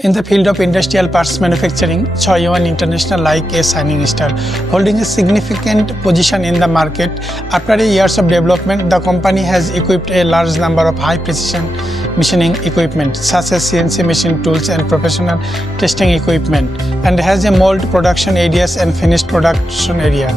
In the field of industrial parts manufacturing, Cheyuan International like a shining star, holding a significant position in the market. After years of development, the company has equipped a large number of high precision machining equipment such as CNC machine tools and professional testing equipment and has a mold production areas and finished production area,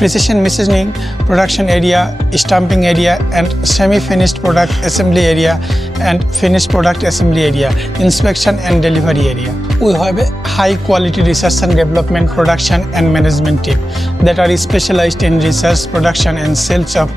precision machining production area, stamping area and semi-finished product assembly area and finished product assembly area, inspection and delivery area. We have a high quality research and development production and management team that are specialized in research, production and sales of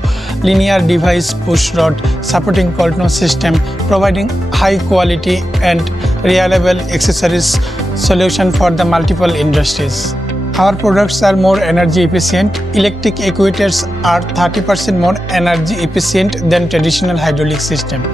linear drive push rod supporting control system providing high quality and reliable accessories solution for the multiple industries. Our products are more energy efficient. Electric actuators are 30% more energy efficient than traditional hydraulic system.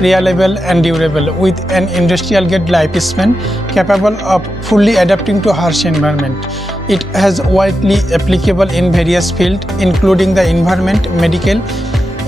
Reliable and durable with an industrial grade lifespan capable of fully adapting to harsh environment. It has widely applicable in various fields including the environment, medical,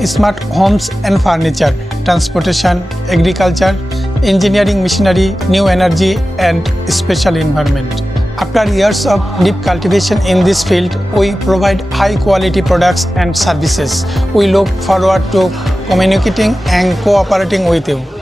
smart homes and furniture, transportation, agriculture, engineering machinery, new energy and special environment. After years of deep cultivation in this field, we provide high quality products and services. We look forward to communicating and cooperating with you.